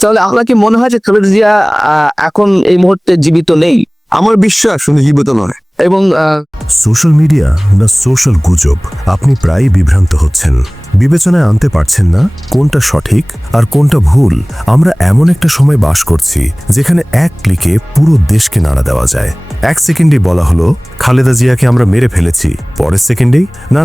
তাহলে আপনার কি মনে হয় যে খালেদা জিয়া আহ, এখন এই মুহূর্তে জীবিত নেই? আমার বিশ্বাস উনি জীবিত নয়। এবং আহ, সোশ্যাল মিডিয়া না সোশ্যাল গুজব? আপনি প্রায় বিভ্রান্ত হচ্ছেন। বিবেচনায় আনতে পারছেন না কোনটা সঠিক আর কোনটা ভুল। আমরা এমন একটা সময় বাস করছি যেখানে এক ক্লিকে পুরো দেশকে নাড়া দেওয়া যায়। এক সেকেন্ডে বলা হলো, খালেদা জিয়াকে আমরা মেরে ফেলেছি। পরের সেকেন্ডেই, না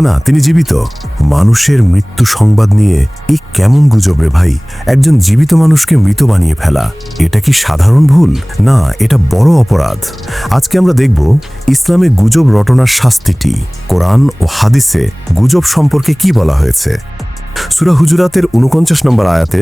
না, তিনি জীবিত। মানুষের মৃত্যু সংবাদ নিয়ে এই কেমন গুজব রে ভাই? একজন জীবিত মানুষকে মৃত বানিয়ে ফেলা, এটা কি সাধারণ ভুল? না, এটা বড় অপরাধ। আজকে আমরা দেখব, ইসলামে গুজব রটনার শাস্তিটি। কোরআন ও হাদিসে গুজব সম্পর্কে কি বলা হয়েছে? সুরা হুজুরাতের উনপঞ্চাশ নম্বর আয়াতে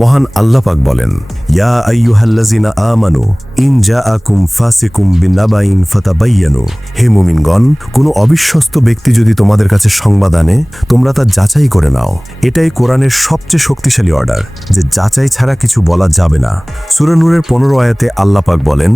মহান আল্লাহ পাক বলেন, ইয়া আইয়ুহাল্লাযিনা আমানু, ইন জাআকুম ফাসিকুম বিনাবাইন ফাতাবাইয়ানু। হে মুমিনগণ, কোনো অবিশ্বস্ত ব্যক্তি যদি তোমাদের কাছে সংবাদ আনে, তোমরা তা যাচাই করে নাও। এটাই কোরআনের সবচেয়ে শক্তিশালী অর্ডার, যে যাচাই ছাড়া কিছু বলা যাবে না। সূরা নূরের পনেরো আয়াতে আল্লাহ পাক বলেন,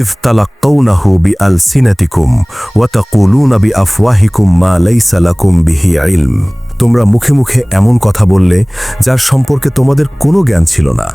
ইফ তালাক্কাউনাহু বিআলসিনাতিকুম ওয়া তাকুলুনা বিআফওয়াহিকুম মা লাইসা লাকুম বিহি ইলম। তোমরা মুখে মুখে এমন কথা বললে যার সম্পর্কে তোমাদের কোনো জ্ঞান ছিল না।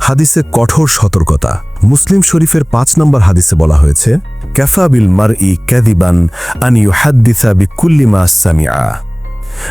হাদিসে কঠোর সতর্কতা। মুসলিম শরীফের পাঁচ নম্বর হাদিসে বলা হয়েছে ক্যাফা বিল মার ই ক্যাদিবান আনিউ হাদ্দিসা বি কুল্লিমা সামিয়া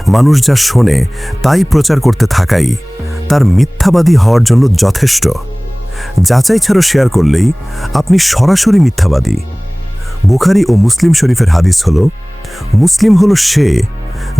মানুষ যা শোনে, তাই প্রচার করতে থাকাই তার মিথ্যাবাদী হওয়ার জন্য যথেষ্ট। যাচাই ছাড়া শেয়ার করলেই আপনি সরাসরি মিথ্যাবাদী। বুখারি ও মুসলিম শরীফের হাদিস হল, মুসলিম হল সে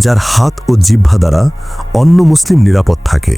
যার হাত ও জিহ্বা দ্বারা অন্য মুসলিম নিরাপদ থাকে।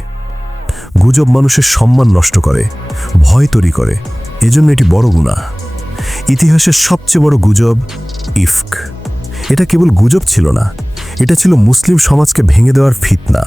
গুজব মানুষের সম্মান নষ্ট করে, ভয় তৈরি করে। এজন্য এটি বড় গুণা ইতিহাসের সবচেয়ে বড় গুজব ইফক। এটা কেবল গুজব ছিল না, এটা ছিল মুসলিম সমাজকে ভেঙে দেওয়ার ফিতনা।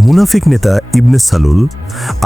মুনাফিক নেতা ইবনে সালুল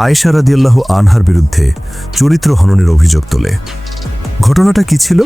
আয়েশা রাদিয়াল্লাহু আনহার বিরুদ্ধে চরিত্র হননের অভিযোগ তোলে। ঘটনাটা কি ছিল?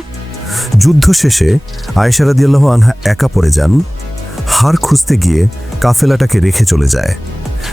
যুদ্ধ শেষে আয়েশা রাদিয়াল্লাহ আনহা একা পড়ে যান হার খুঁজতে গিয়ে কাফেলাটাকে রেখে চলে যায়।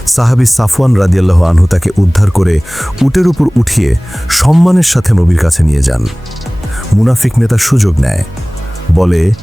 সাহাবি সাফওয়ান রাদিয়াল্লাহ আনহু তাকে উদ্ধার করে উটের উপর উঠিয়ে সম্মানের সাথে নবীর কাছে নিয়ে যান। মুনাফিক নেতা সুযোগ নেয়। বলে,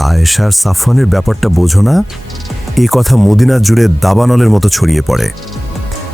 আয়েশার সাফওয়ানের ব্যাপারটা বোঝো না। এই কথা মদিনা জুড়ে দাবানলের মতো ছড়িয়ে পড়ে।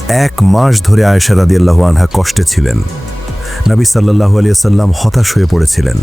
এক মাস ধরে আয়েশা রাদিয়াল্লাহু আনহা কষ্টে ছিলেন। নবী আলিয়া সাল্লাম হতাশ হয়ে পড়েছিলেন।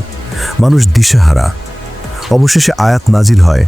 মানুষ দিশেহারা। অবশেষে আয়াত নাজিল হয়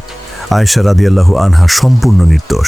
আয়েশা রাদিয়াল্লাহু আনহা সম্পূর্ণ নির্দোষ।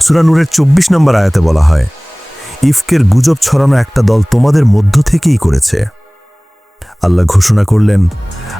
সূরা নূরের চব্বিশ নম্বর আয়াতে বলা হয়, ইফকের গুজব ছড়ানো একটা দল তোমাদের মধ্য থেকেই করেছে। আল্লাহ ঘোষণা করলেন,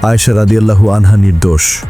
আয়েশা রাদিয়াল্লাহু আনহা নির্দোষ।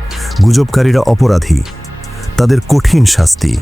গুজবকারীরা অপরাধী। তাদের কঠিন শাস্তি।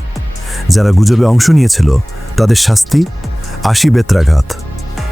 যারা গুজবে অংশ নিয়েছিল, তাদের শাস্তি আশি বেত্রাঘাত।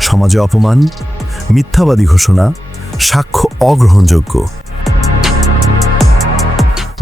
সমাজে অপমান, মিথ্যাবাদী ঘোষণা, সাক্ষ্য অগ্রহণযোগ্য।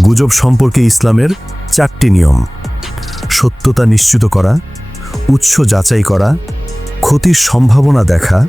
গুজব সম্পর্কে ইসলামের চারটি নিয়ম। সত্যতা নিশ্চিত করা, উৎস যাচাই করা, ক্ষতির সম্ভাবনা দেখা,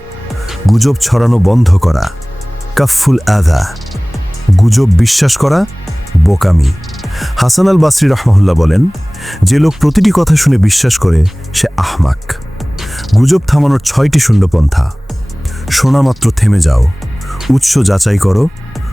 গুজব ছড়ানো বন্ধ করা। কাফুল আধা গুজব বিশ্বাস করা, বোকামি। হাসান আল বাসরি রহমাহুল্লাহ বলেন, যে লোক প্রতিটি কথা শুনে বিশ্বাস করে, সে আহমাক। গুজব থামানোর ছয়টি শূন্যপন্থা। শোনা মাত্র থেমে যাও। উৎস যাচাই করো।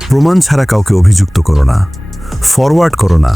প্রমাণ ছাড়া কাউকে অভিযুক্ত করো না। ফরওয়ার্ড করো না,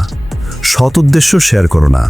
সৎ উদ্দেশ্য শেয়ার করো না,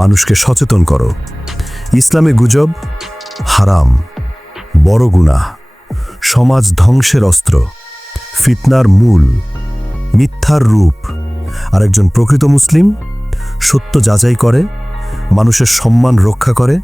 মানুষকে সচেতন করো। ইসলামে গুজব, হারাম, বড় গুণা সমাজ ধ্বংসের অস্ত্র, ফিতনার মূল, মিথ্যার রূপ। আর একজন প্রকৃত মুসলিম সত্য যাচাই করে, মানুষের সম্মান রক্ষা করে,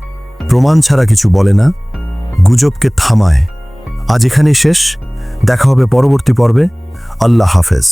প্রমাণ ছাড়া কিছু বলে না, গুজবকে থামায়। আজ এখানেই শেষ, দেখা হবে পরবর্তী পর্বে। আল্লাহ হাফেজ।